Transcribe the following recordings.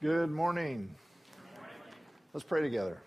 Good morning. Let's pray together.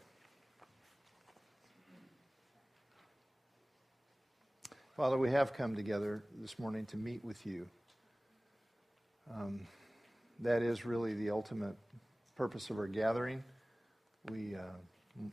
Father, we have come together this morning to meet with you. Um, that is really the ultimate purpose of our gathering. We uh, m-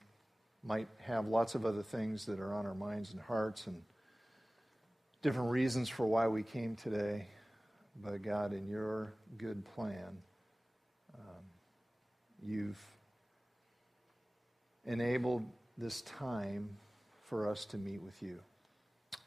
might have lots of other things that are on our minds and hearts and different reasons for why we came today. But God, in your good plan, you've enabled this time for us to meet with you.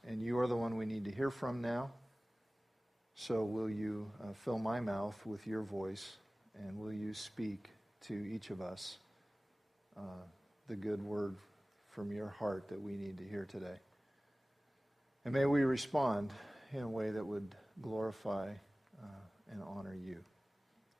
And you are the one we need to hear from now. So will you uh, fill my mouth with your voice and will you speak to each of us uh, the good word from your heart that we need to hear today? And may we respond in a way that would glorify uh, and honor you.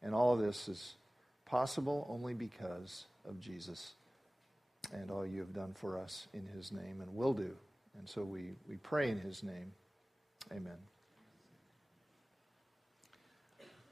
And all of this is possible only because of Jesus and all you have done for us in his name and will do. And so we, we pray in his name. Amen.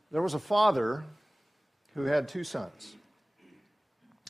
There was a father who had two sons.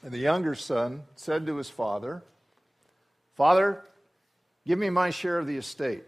And the younger son said to his father, Father, give me my share of the estate.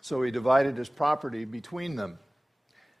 So he divided his property between them.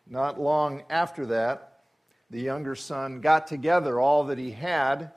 Not long after that, the younger son got together all that he had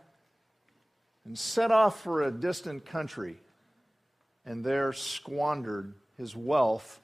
and set off for a distant country and there squandered his wealth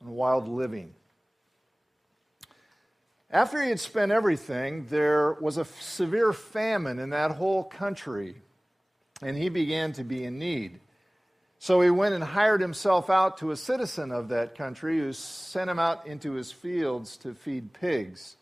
on wild living. After he had spent everything, there was a severe famine in that whole country, and he began to be in need. So he went and hired himself out to a citizen of that country who sent him out into his fields to feed pigs.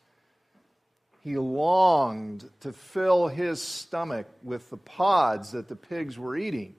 He longed to fill his stomach with the pods that the pigs were eating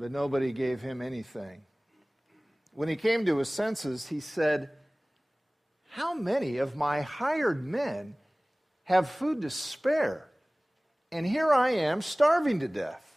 but nobody gave him anything. When he came to his senses, he said, How many of my hired men have food to spare? And here I am starving to death.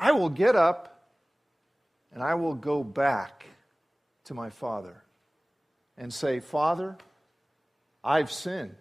I will get up and I will go back to my father and say, Father, I've sinned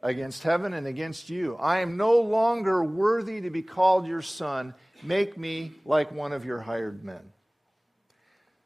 against heaven and against you. I am no longer worthy to be called your son. Make me like one of your hired men.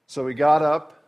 So he got up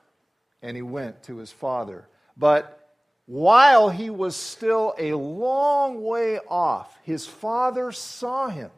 and he went to his father. But while he was still a long way off, his father saw him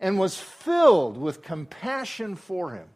and was filled with compassion for him.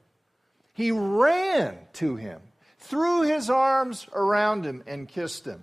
He ran to him, threw his arms around him, and kissed him.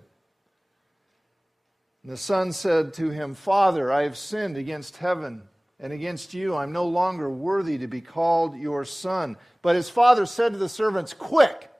And the son said to him, Father, I have sinned against heaven and against you. I'm no longer worthy to be called your son. But his father said to the servants, Quick,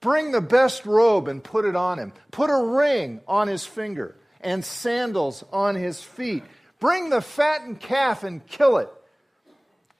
bring the best robe and put it on him. Put a ring on his finger and sandals on his feet. Bring the fattened calf and kill it.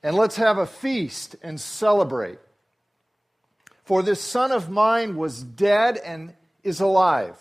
And let's have a feast and celebrate. For this son of mine was dead and is alive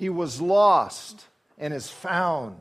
he was lost and is found.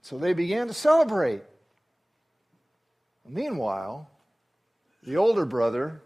So they began to celebrate. Meanwhile, the older brother,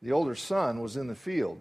the older son, was in the field.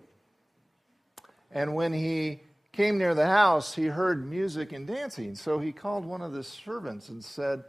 And when he came near the house, he heard music and dancing. So he called one of the servants and said,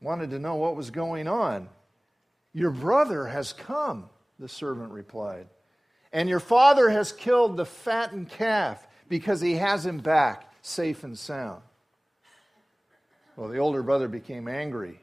wanted to know what was going on. Your brother has come, the servant replied. And your father has killed the fattened calf because he has him back safe and sound. Well, the older brother became angry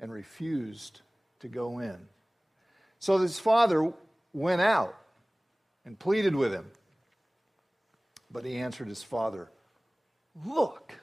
and refused to go in. So his father went out and pleaded with him. But he answered his father, Look,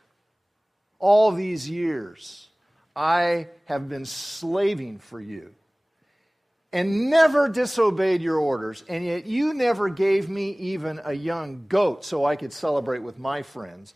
all these years I have been slaving for you and never disobeyed your orders, and yet you never gave me even a young goat so I could celebrate with my friends.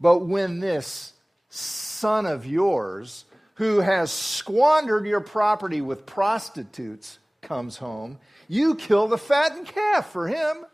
But when this son of yours, who has squandered your property with prostitutes, comes home, you kill the fattened calf for him.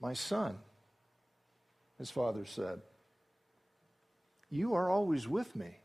My son, his father said, You are always with me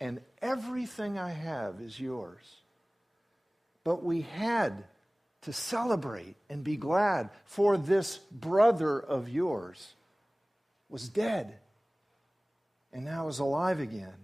and everything I have is yours. But we had to celebrate and be glad, for this brother of yours was dead and now is alive again.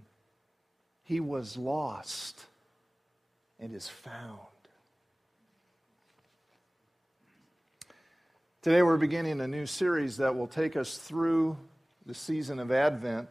He was lost and is found. Today, we're beginning a new series that will take us through the season of Advent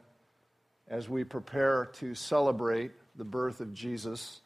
as we prepare to celebrate the birth of Jesus.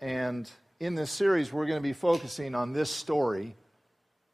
And in this series, we're going to be focusing on this story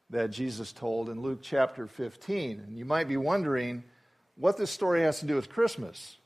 that Jesus told in Luke chapter 15. And you might be wondering what this story has to do with Christmas,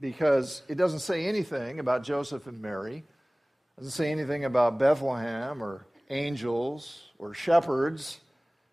because it doesn't say anything about Joseph and Mary, it doesn't say anything about Bethlehem or angels or shepherds.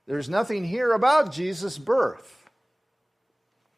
There's nothing here about Jesus' birth.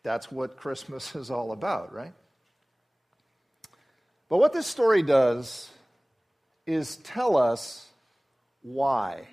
That's what Christmas is all about, right? But what this story does is tell us why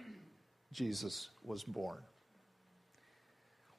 Jesus was born.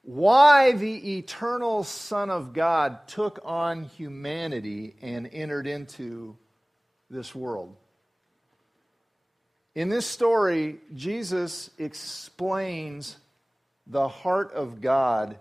Why the eternal Son of God took on humanity and entered into this world. In this story, Jesus explains the heart of God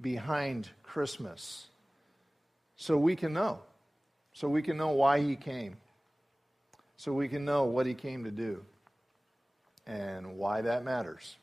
behind Christmas so we can know. So we can know why he came. So we can know what he came to do and why that matters.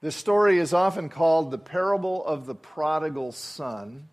This story is often called the parable of the prodigal son,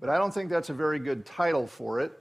but I don't think that's a very good title for it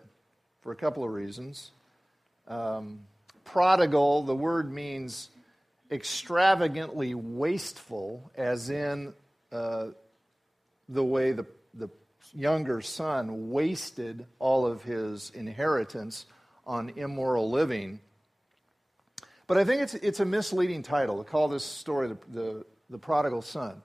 for a couple of reasons. Um, prodigal, the word means extravagantly wasteful, as in uh, the way the, the younger son wasted all of his inheritance on immoral living. But I think it's, it's a misleading title to call this story the, the, the prodigal son.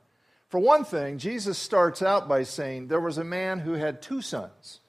For one thing, Jesus starts out by saying there was a man who had two sons.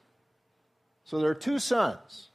So there are two sons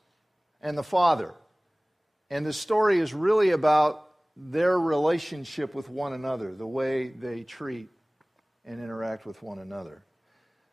and the Father. And the story is really about their relationship with one another, the way they treat and interact with one another.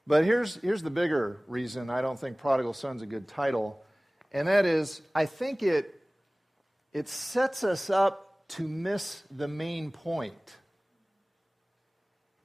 But here's, here's the bigger reason I don't think Prodigal Son's a good title, and that is I think it, it sets us up to miss the main point.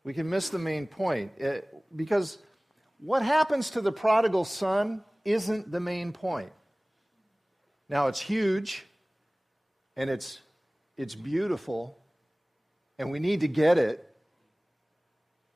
We can miss the main point it, because what happens to the prodigal son isn't the main point. Now, it's huge and it's, it's beautiful, and we need to get it.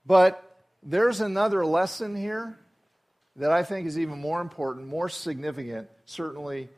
But there's another lesson here that I think is even more important, more significant, certainly,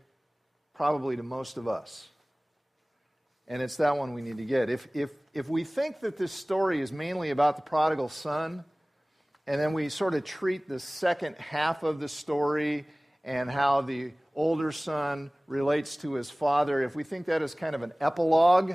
probably to most of us. And it's that one we need to get. If, if, if we think that this story is mainly about the prodigal son, and then we sort of treat the second half of the story and how the older son relates to his father, if we think that is kind of an epilogue,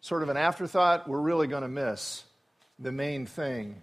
sort of an afterthought, we're really going to miss the main thing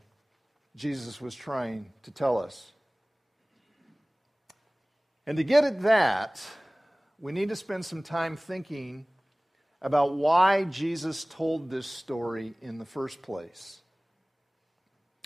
Jesus was trying to tell us. And to get at that, we need to spend some time thinking about why Jesus told this story in the first place.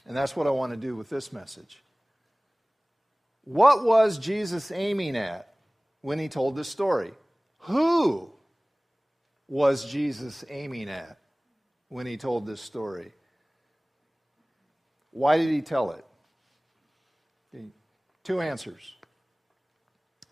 And that's what I want to do with this message. What was Jesus aiming at when he told this story? Who was Jesus aiming at when he told this story? Why did he tell it? Two answers.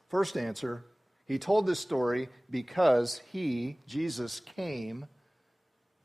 First answer he told this story because he, Jesus, came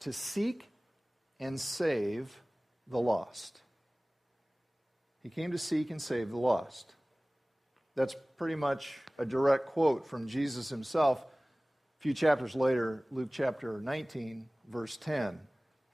to seek and save the lost. He came to seek and save the lost. That's pretty much a direct quote from Jesus himself. A few chapters later, Luke chapter 19, verse 10.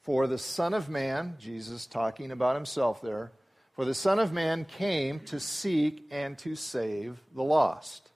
For the Son of Man, Jesus talking about himself there, for the Son of Man came to seek and to save the lost.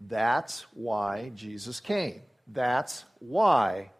That's why Jesus came. That's why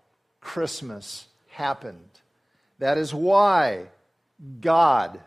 Christmas happened. That is why God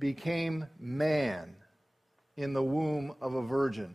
became man in the womb of a virgin.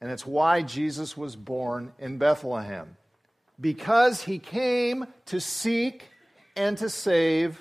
And it's why Jesus was born in Bethlehem. Because he came to seek and to save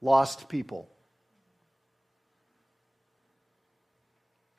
lost people.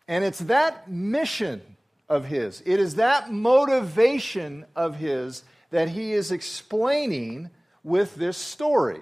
And it's that mission of his, it is that motivation of his that he is explaining with this story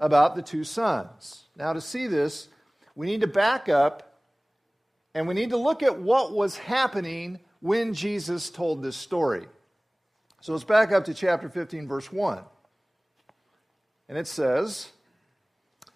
about the two sons. Now, to see this, we need to back up and we need to look at what was happening when Jesus told this story. So let's back up to chapter 15, verse 1. And it says,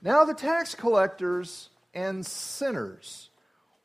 Now the tax collectors and sinners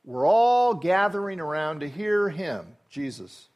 were all gathering around to hear him, Jesus.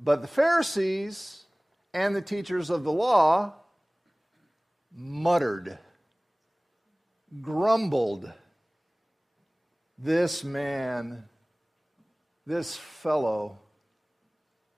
But the Pharisees and the teachers of the law muttered, grumbled, This man, this fellow,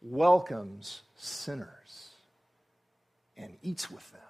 welcomes sinners and eats with them.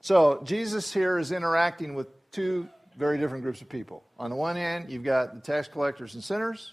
So, Jesus here is interacting with two very different groups of people. On the one hand, you've got the tax collectors and sinners,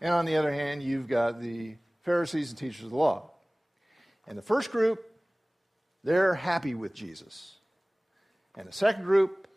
and on the other hand, you've got the Pharisees and teachers of the law. And the first group, they're happy with Jesus. And the second group,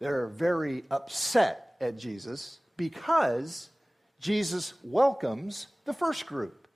they're very upset at Jesus because Jesus welcomes the first group.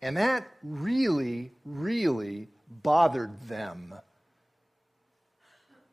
And that really, really bothered them.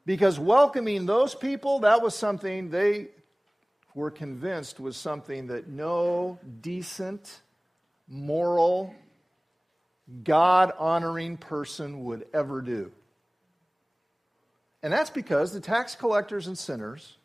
Because welcoming those people, that was something they were convinced was something that no decent, moral, God honoring person would ever do. And that's because the tax collectors and sinners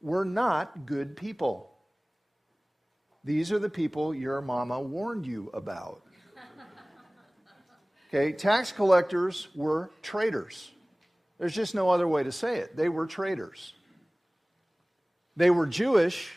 were not good people. These are the people your mama warned you about. Okay, tax collectors were traitors. There's just no other way to say it. They were traitors. They were Jewish,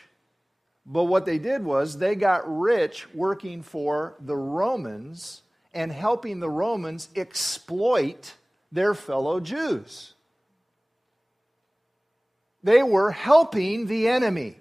but what they did was they got rich working for the Romans and helping the Romans exploit their fellow Jews. They were helping the enemy.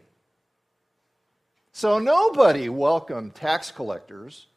So nobody welcomed tax collectors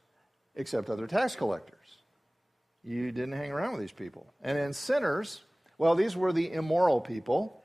except other tax collectors. You didn't hang around with these people. And then sinners, well, these were the immoral people.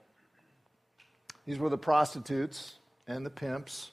These were the prostitutes and the pimps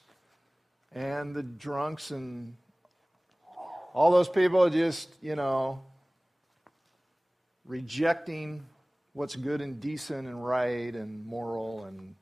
and the drunks and all those people just, you know, rejecting what's good and decent and right and moral and,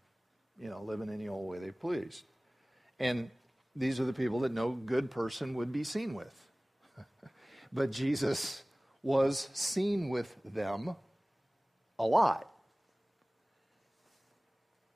you know, living any old way they please. And these are the people that no good person would be seen with. but Jesus was seen with them a lot.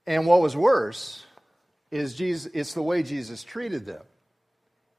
And what was worse is Jesus, it's the way Jesus treated them.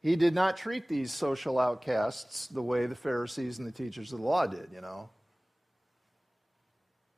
He did not treat these social outcasts the way the Pharisees and the teachers of the law did, you know,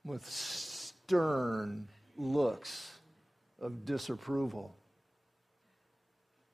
with stern looks of disapproval.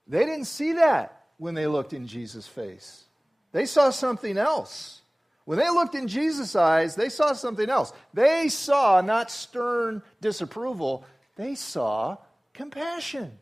They didn't see that when they looked in Jesus' face. They saw something else. When they looked in Jesus' eyes, they saw something else. They saw not stern disapproval, they saw compassion.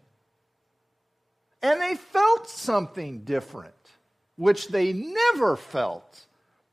And they felt something different, which they never felt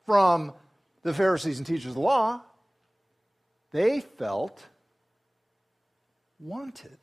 from the Pharisees and teachers of the law. They felt wanted,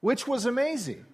which was amazing.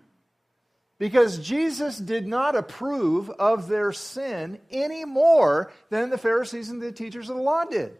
Because Jesus did not approve of their sin any more than the Pharisees and the teachers of the law did.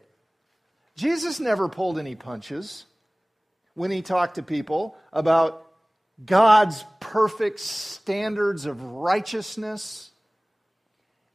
Jesus never pulled any punches when he talked to people about God's perfect standards of righteousness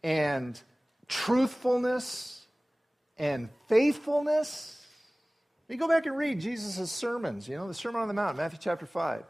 and truthfulness and faithfulness. You go back and read Jesus' sermons, you know, the Sermon on the Mount, Matthew chapter 5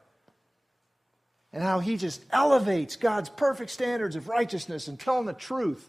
and how he just elevates God's perfect standards of righteousness and telling the truth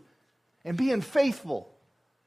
and being faithful.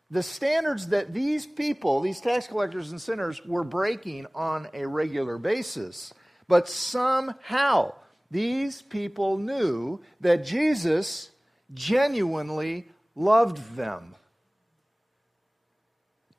The standards that these people, these tax collectors and sinners, were breaking on a regular basis. But somehow, these people knew that Jesus genuinely loved them.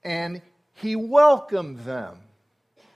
And he welcomed them.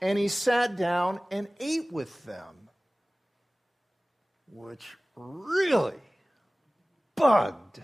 And he sat down and ate with them which really bugged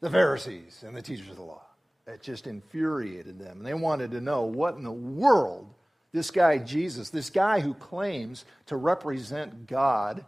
the Pharisees and the teachers of the law. It just infuriated them. And they wanted to know what in the world this guy Jesus, this guy who claims to represent God,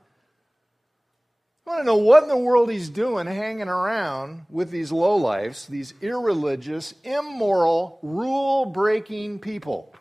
I want to know what in the world he's doing hanging around with these lowlifes, these irreligious, immoral, rule breaking people.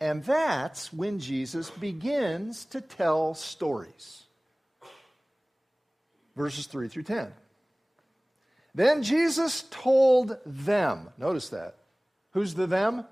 And that's when Jesus begins to tell stories. Verses 3 through 10. Then Jesus told them, notice that. Who's the them?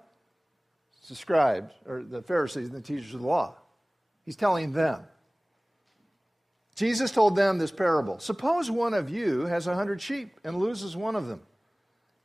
It's the scribes, or the Pharisees and the teachers of the law. He's telling them. Jesus told them this parable Suppose one of you has a hundred sheep and loses one of them.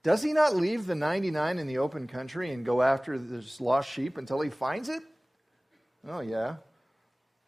Does he not leave the 99 in the open country and go after this lost sheep until he finds it? Oh, yeah.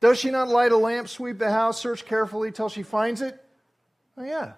Does she not light a lamp, sweep the house, search carefully till she finds it? Oh, yeah.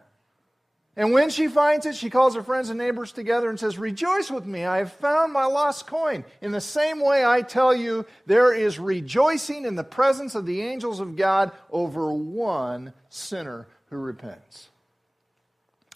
And when she finds it, she calls her friends and neighbors together and says, Rejoice with me, I have found my lost coin. In the same way, I tell you, there is rejoicing in the presence of the angels of God over one sinner who repents.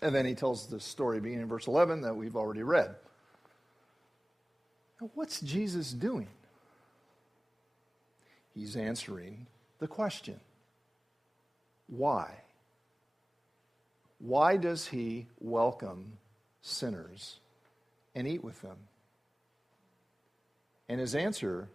And then he tells the story beginning in verse 11 that we've already read. Now, what's Jesus doing? He's answering the question why? Why does he welcome sinners and eat with them? And his answer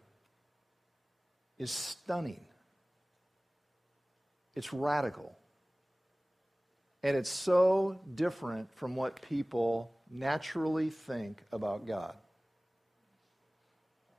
is stunning. It's radical. And it's so different from what people naturally think about God.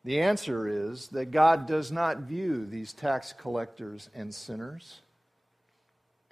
The answer is that God does not view these tax collectors and sinners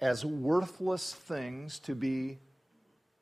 as worthless things to be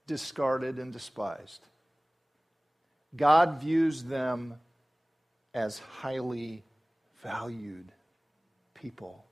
discarded and despised. God views them as highly valued people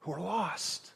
who are lost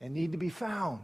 and need to be found.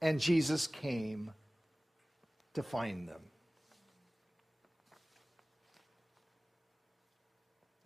And Jesus came to find them.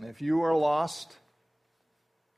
If you are lost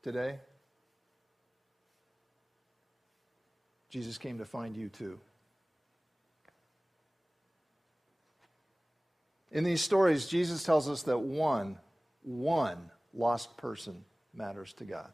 today, Jesus came to find you too. In these stories, Jesus tells us that one, one lost person matters to God.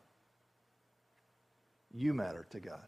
You matter to God.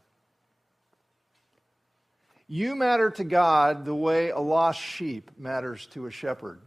You matter to God the way a lost sheep matters to a shepherd.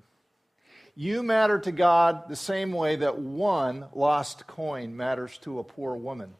You matter to God the same way that one lost coin matters to a poor woman.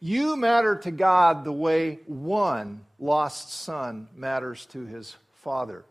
You matter to God the way one lost son matters to his father.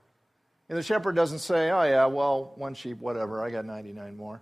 And the shepherd doesn't say, oh, yeah, well, one sheep, whatever, I got 99 more.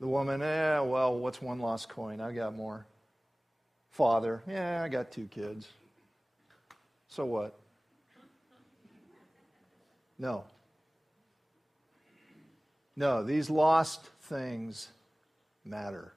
The woman, eh, well, what's one lost coin? I got more. Father, yeah, I got two kids. So what? No. No, these lost things matter.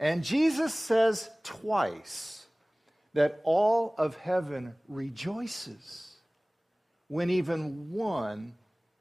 And Jesus says twice that all of heaven rejoices when even one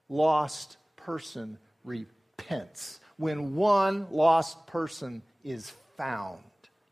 lost person repents, when one lost person is found.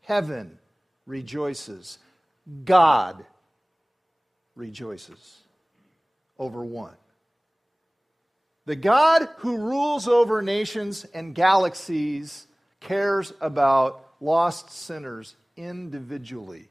Heaven rejoices. God rejoices over one. The God who rules over nations and galaxies cares about lost sinners individually,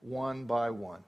one by one.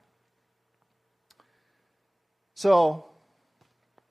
So,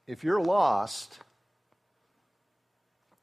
if you're lost,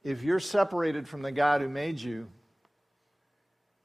if you're separated from the God who made you,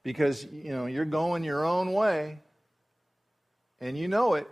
because you know you're going your own way and you know it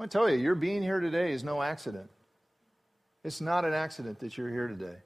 I want to tell you, your being here today is no accident. It's not an accident that you're here today.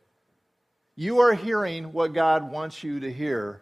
You are hearing what God wants you to hear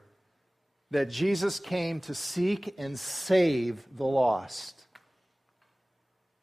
that Jesus came to seek and save the lost,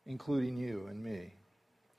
including you and me.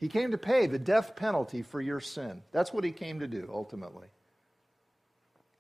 He came to pay the death penalty for your sin. That's what he came to do, ultimately.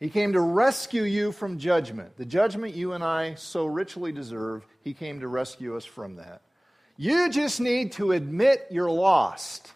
He came to rescue you from judgment. The judgment you and I so richly deserve, he came to rescue us from that. You just need to admit you're lost.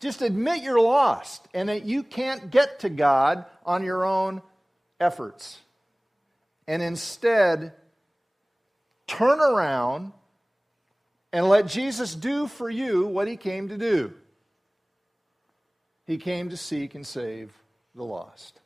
Just admit you're lost and that you can't get to God on your own efforts. And instead, turn around and let Jesus do for you what he came to do. He came to seek and save the lost.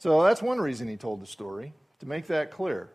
So that's one reason he told the story, to make that clear.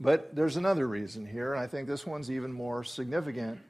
But there's another reason here, and I think this one's even more significant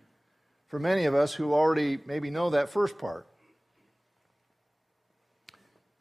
for many of us who already maybe know that first part.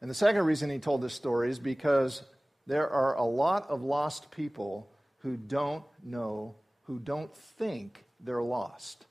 And the second reason he told this story is because there are a lot of lost people who don't know, who don't think they're lost.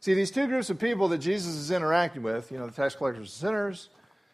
See, these two groups of people that Jesus is interacting with, you know, the tax collectors and sinners,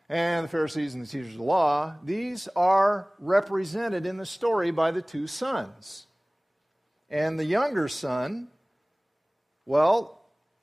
and the Pharisees and the teachers of the law, these are represented in the story by the two sons. And the younger son, well,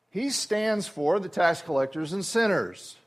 he stands for the tax collectors and sinners.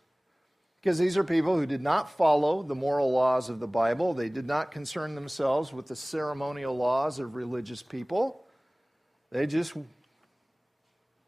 Because these are people who did not follow the moral laws of the Bible. They did not concern themselves with the ceremonial laws of religious people. They just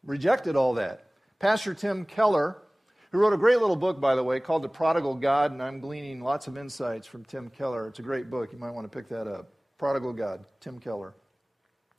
rejected all that. Pastor Tim Keller, who wrote a great little book, by the way, called The Prodigal God, and I'm gleaning lots of insights from Tim Keller. It's a great book. You might want to pick that up. Prodigal God, Tim Keller.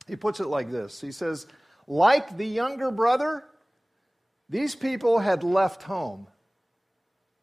He puts it like this He says, Like the younger brother, these people had left home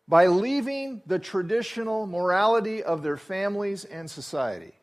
by leaving the traditional morality of their families and society.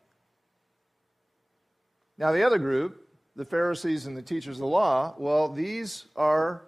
Now, the other group, the Pharisees and the teachers of the law, well, these are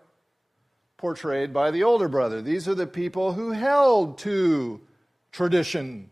portrayed by the older brother. These are the people who held to tradition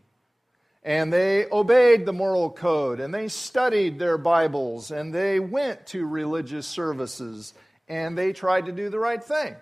and they obeyed the moral code and they studied their Bibles and they went to religious services and they tried to do the right thing.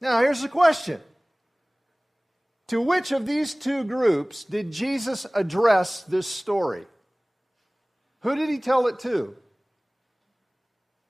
Now, here's the question To which of these two groups did Jesus address this story? Who did he tell it to?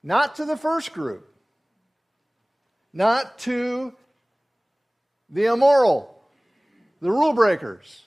Not to the first group not to the immoral, the rule breakers.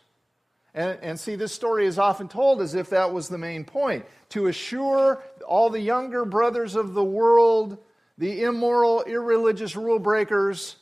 And, and, see, this story is often told as if that was the main point to assure all the younger brothers of the world, the immoral, irreligious rule breakers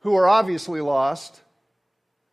who are obviously lost,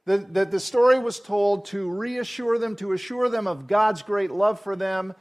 that, that the story was told to reassure them, to assure them of God's great love for them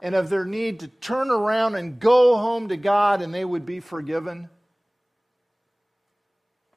and of their need to turn around and go home to God and they would be forgiven.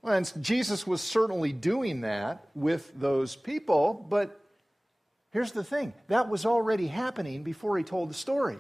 Well, and Jesus was certainly doing that with those people, but here's the thing that was already happening before he told the story.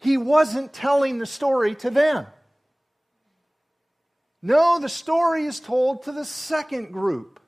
He wasn't telling the story to them. No, the story is told to the second group,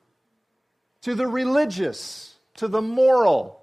to the religious, to the moral,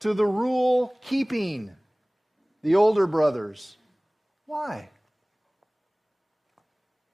to the rule keeping, the older brothers. Why?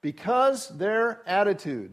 Because their attitude,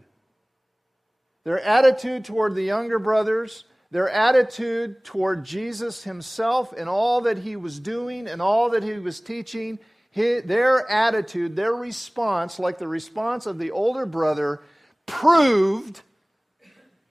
their attitude toward the younger brothers, their attitude toward Jesus himself and all that he was doing and all that he was teaching, their attitude, their response, like the response of the older brother, proved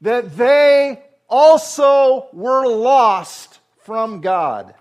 that they also were lost from God.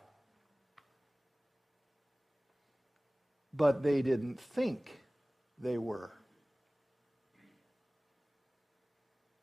But they didn't think they were.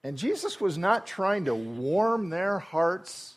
And Jesus was not trying to warm their hearts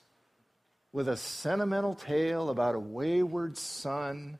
with a sentimental tale about a wayward son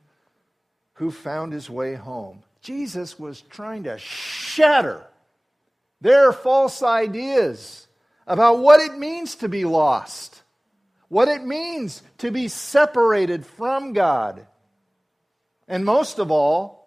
who found his way home. Jesus was trying to shatter their false ideas about what it means to be lost, what it means to be separated from God, and most of all,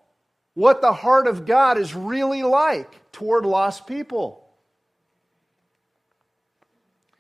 what the heart of God is really like toward lost people.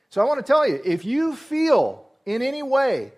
So I want to tell you if you feel in any way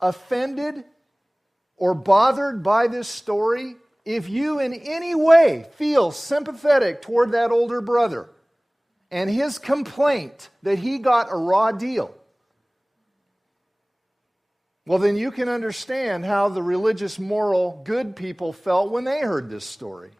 offended or bothered by this story, if you in any way feel sympathetic toward that older brother and his complaint that he got a raw deal, well, then you can understand how the religious, moral, good people felt when they heard this story.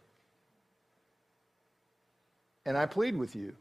And I plead with you.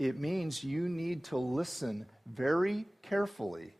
It means you need to listen very carefully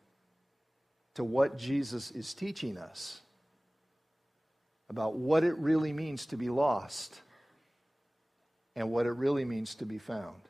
to what Jesus is teaching us about what it really means to be lost and what it really means to be found.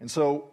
And so,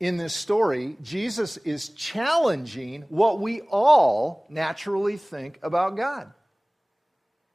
in this story, Jesus is challenging what we all naturally think about God.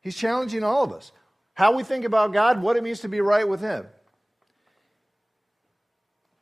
He's challenging all of us. How we think about God, what it means to be right with Him.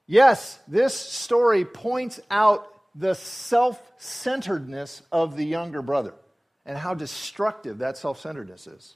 Yes, this story points out the self centeredness of the younger brother and how destructive that self centeredness is.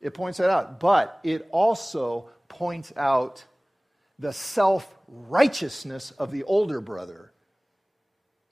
It points that out. But it also points out the self righteousness of the older brother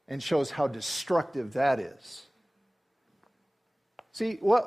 and shows how destructive that is. See, what,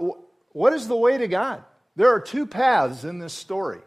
what is the way to God? There are two paths in this story.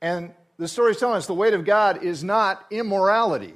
And the story is telling us the way of God is not immorality.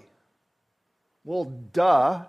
Well, duh.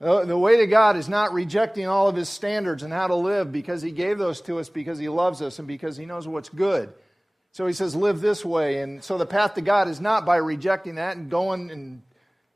Uh, the way to God is not rejecting all of his standards and how to live because he gave those to us because he loves us and because he knows what's good. So he says, live this way. And so the path to God is not by rejecting that and going and,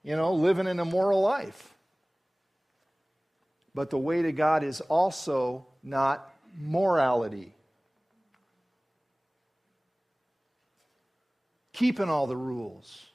you know, living an immoral life. But the way to God is also not morality. Keeping all the rules.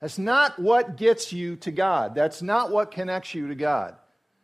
That's not what gets you to God. That's not what connects you to God.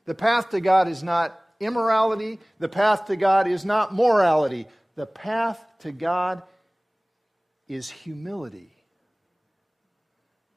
The path to God is not immorality. The path to God is not morality. The path to God is humility.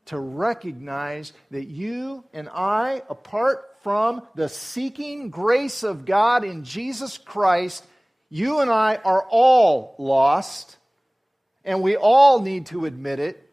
To recognize that you and I, apart from the seeking grace of God in Jesus Christ, you and I are all lost, and we all need to admit it,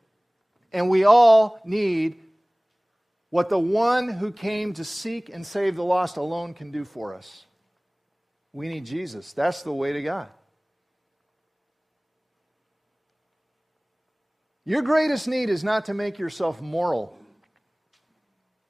and we all need what the one who came to seek and save the lost alone can do for us. We need Jesus. That's the way to God. Your greatest need is not to make yourself moral.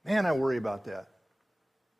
Man, I worry about that.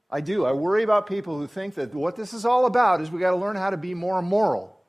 I do. I worry about people who think that what this is all about is we got to learn how to be more moral.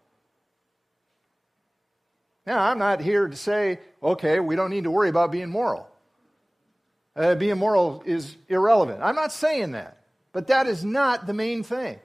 Now, I'm not here to say, okay, we don't need to worry about being moral. Uh, being moral is irrelevant. I'm not saying that. But that is not the main thing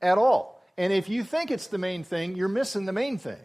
at all. And if you think it's the main thing, you're missing the main thing.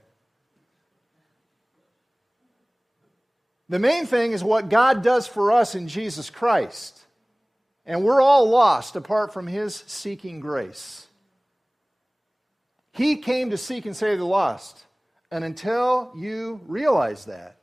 The main thing is what God does for us in Jesus Christ. And we're all lost apart from His seeking grace. He came to seek and save the lost. And until you realize that,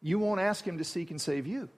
you won't ask Him to seek and save you.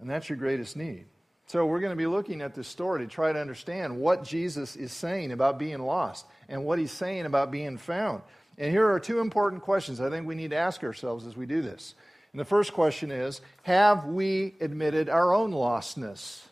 And that's your greatest need. So, we're going to be looking at this story to try to understand what Jesus is saying about being lost and what he's saying about being found. And here are two important questions I think we need to ask ourselves as we do this. And the first question is Have we admitted our own lostness?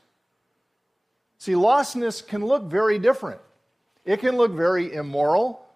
See, lostness can look very different. It can look very immoral,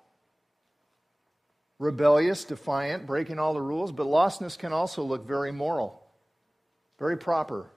rebellious, defiant, breaking all the rules, but lostness can also look very moral, very proper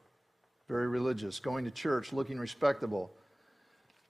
very religious, going to church, looking respectable,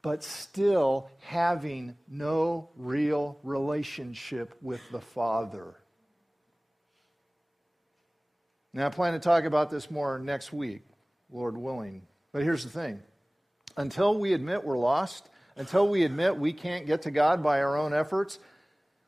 but still having no real relationship with the Father. Now, I plan to talk about this more next week, Lord willing. But here's the thing until we admit we're lost, until we admit we can't get to God by our own efforts,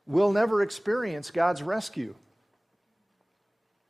we'll never experience God's rescue.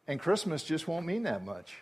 And Christmas just won't mean that much.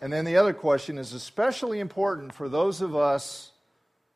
And then the other question is especially important for those of us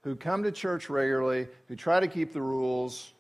who come to church regularly, who try to keep the rules.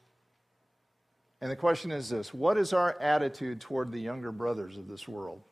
And the question is this What is our attitude toward the younger brothers of this world?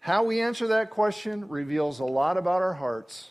How we answer that question reveals a lot about our hearts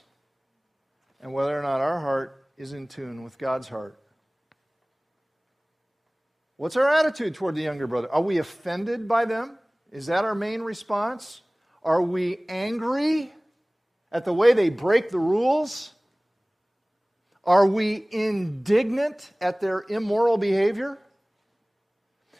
and whether or not our heart is in tune with God's heart? What's our attitude toward the younger brother? Are we offended by them? Is that our main response? Are we angry at the way they break the rules? Are we indignant at their immoral behavior?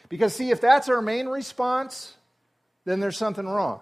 Because, see, if that's our main response, then there's something wrong.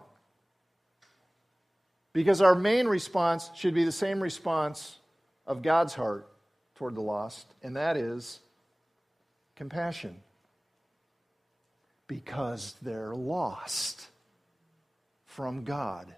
Because our main response should be the same response of God's heart toward the lost, and that is compassion. Because they're lost from God.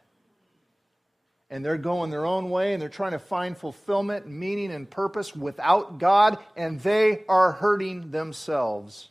And they're going their own way and they're trying to find fulfillment, meaning, and purpose without God, and they are hurting themselves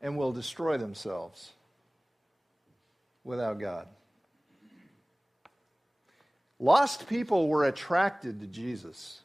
and will destroy themselves without God. Lost people were attracted to Jesus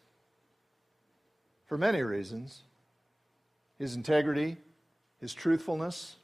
for many reasons his integrity, his truthfulness,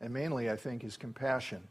and mainly, I think, his compassion.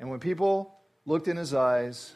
And when people looked in his eyes,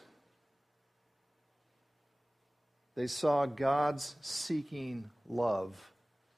they saw God's seeking love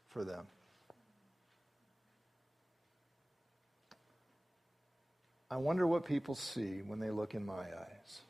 for them. I wonder what people see when they look in my eyes.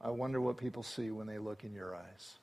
I wonder what people see when they look in your eyes.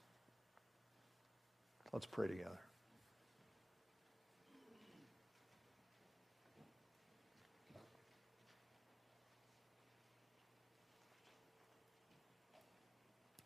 Let's pray together.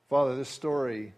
Father, this story,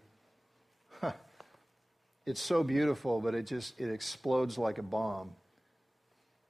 it's so beautiful, but it just it explodes like a bomb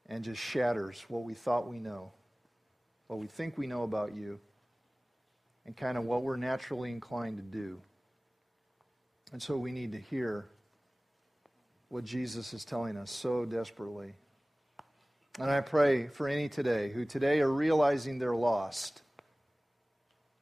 and just shatters what we thought we know, what we think we know about you, and kind of what we're naturally inclined to do. And so we need to hear what Jesus is telling us so desperately. And I pray for any today who today are realizing they're lost,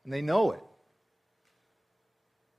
and they know it.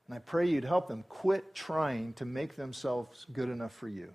And I pray you'd help them quit trying to make themselves good enough for you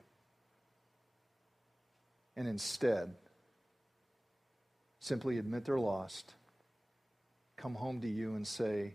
and instead simply admit they're lost, come home to you and say,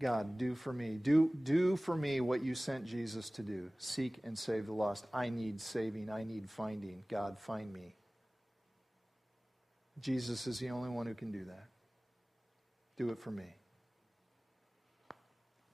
God, do for me. Do, do for me what you sent Jesus to do. Seek and save the lost. I need saving. I need finding. God, find me. Jesus is the only one who can do that. Do it for me.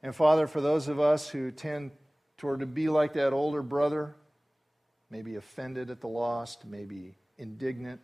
And Father, for those of us who tend toward to be like that older brother, maybe offended at the lost, maybe indignant.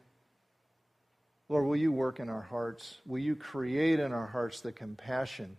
Lord, will you work in our hearts? Will you create in our hearts the compassion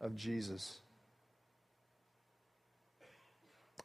of Jesus?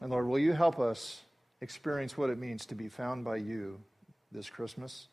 And Lord, will you help us experience what it means to be found by you this Christmas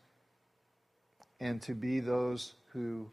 and to be those who,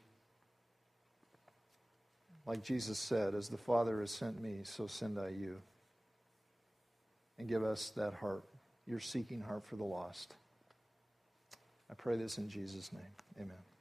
like Jesus said, as the Father has sent me, so send I you. And give us that heart your seeking heart for the lost. I pray this in Jesus' name. Amen.